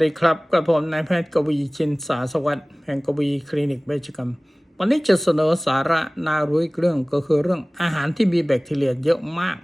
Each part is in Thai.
สวัสดีครับกับผมนายแพทย์กวีชินสาสวัสดิ์แห่งกวีคลินิกเวชกรรม วันนี้จะเสนอสาระน่ารู้อีกเรื่องก็คือเรื่องอาหารที่มีแบคทีเรียเยอะมาก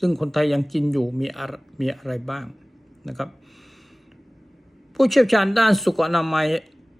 ซึ่งคนไทยยังกินอยู่มีอะไรมีอะไรบ้างนะครับ ผู้เชี่ยวชาญด้านสุขอนามัย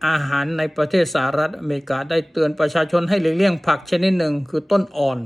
อาหารในประเทศสหรัฐอเมริกาได้เตือนประชาชนให้หลีกเลี่ยงผักชนิดหนึ่งคือต้นอ่อน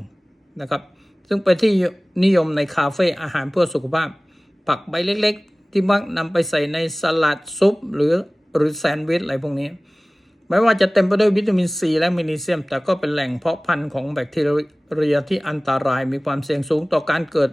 นะครับ ซึ่งเป็นที่นิยมในคาเฟ่อาหารเพื่อสุขภาพผักใบเล็ก ที่มักนำไปใส่ในสลัดซุปหรือหรือแซนด์วิชอะไรพวกนี้แม้ว่าจะเต็มไปด้วยวิตามินซีและแมกนีเซียม แต่ก็เป็นแหล่งเพาะพันธุ์ของแบคทีเรียที่อันตรายมีความเสี่ยงสูงต่อการเกิด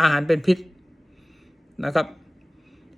อาหารเป็นพิษนะครับ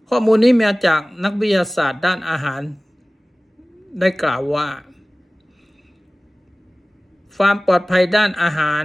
ข้อมูลนี้มาจากนักวิทยาศาสตร์ด้านอาหารได้กล่าวว่า ความปลอดภัยด้านอาหาร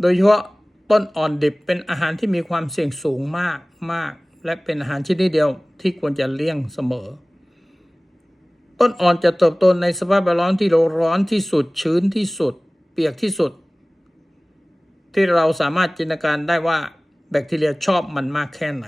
โดยเฉพาะ ต้นอ่อนดิบเป็นอาหารที่มีความเสี่ยงสูงมากมาก และเป็นอาหารชนิดเดียวที่ควรจะเลี่ยงเสมอ ต้นอ่อนจะเติบโตในสภาพแวดล้อมที่ร้อนที่สุดชื้นที่สุด เปียกที่สุด ที่เราสามารถจินตนาการได้ว่าแบคทีเรียชอบมันมากแค่ไหน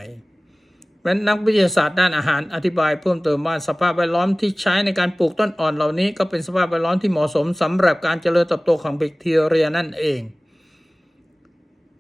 แม้นักวิทยาศาสตร์ด้านอาหารอธิบายเพิ่มเติมว่าสภาพแวดล้อมที่ใช้ในการปลูกต้นอ่อนเหล่านี้ ก็เป็นสภาพแวดล้อมที่เหมาะสมสำหรับการเจริญเติบโตของแบคทีเรียนั่นเอง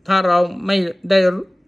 ถ้าเราไม่ได้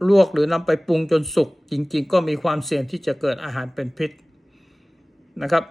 ลวกหรือนำไปปรุงจนสุกจริง ๆ ก็มีความเสี่ยงที่จะเกิดอาหารเป็นพิษนะครับ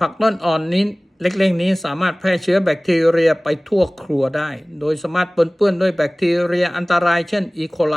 ผักต้นอ่อนนี้เล็กๆนี้สามารถแพร่เชื้อแบคทีเรียไปทั่วครัวได้ โดยสามารถปนเปื้อนด้วยแบคทีเรียอันตราย เช่นอีโคไล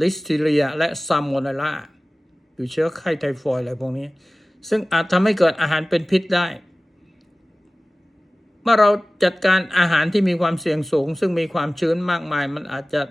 ลิสติเรีย และซามโมเนลลาหรือเชื้อไข้ไทฟอยด์อะไรพวกนี้ ซึ่งอาจทำให้เกิดอาหารเป็นพิษได้ เมื่อเราจัดการอาหารที่มีความเสี่ยงสูง ซึ่งมีความชื้นมากมาย มันอาจจะ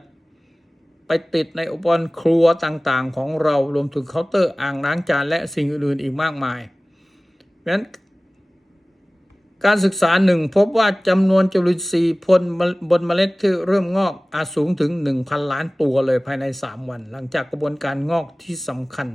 ไปติดในอุปกรณ์ครัวต่างๆ ของเรารวมถึงเคาน์เตอร์อ่างล้างจานและสิ่งอื่นๆอีกมากมายเพราะฉะนั้นการศึกษาหนึ่งพบว่าจำนวนจุลินทรีย์พลบนเมล็ดที่เริ่มงอกอาจสูงถึง 1,000 ล้านตัวเลยภายใน 3 วัน หลังจากกระบวนการงอกที่สำคัญ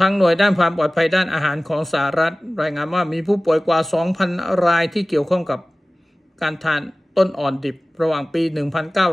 ทางหน่วยด้านความปลอดภัยด้านอาหารของสหรัฐ รายงานว่ามีผู้ป่วยกว่า 2,000 รายที่เกี่ยวข้องกับการทาน ต้นอ่อนดิบ ระหว่างปี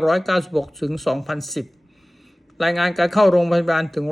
1996 ถึง 2010 รายงานการเข้าโรงพยาบาลถึง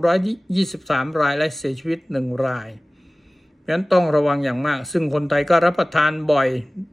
123 รายและเสียชีวิต 1 รายเพราะฉะนั้นต้องระวังอย่างมาก ซึ่งคนไทยก็รับประทานบ่อย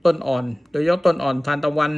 ต้นอ่อน โดยเฉพาะต้นอ่อนทานตะวัน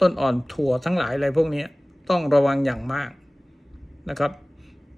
ต้นอ่อนถั่วทั้งหลายอะไรพวกนี้ต้องระวังอย่างมากนะครับ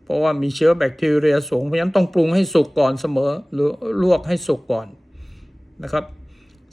เพราะว่ามีเชื้อแบคทีเรียสูงเพราะฉะนั้นต้องปรุงให้สุกก่อนเสมอ หรือลวกให้สุกก่อนนะครับ